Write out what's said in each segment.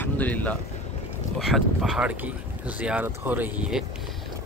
अल्हम्दुलिल्लाह, उहद पहाड़ की ज़ियारत हो रही है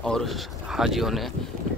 और हाजियों ने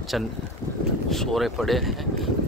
चंद सोरे पड़े हैं।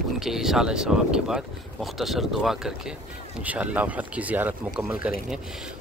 उनके इशाल सवाब के बाद मुख्तसर दुआ करके इन उहद की ज़ियारत मुकम्मल करेंगे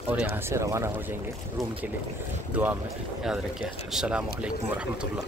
और यहाँ से रवाना हो जाएँगे रूम के लिए दुआ में। याद रखें अल्लाम वरहमल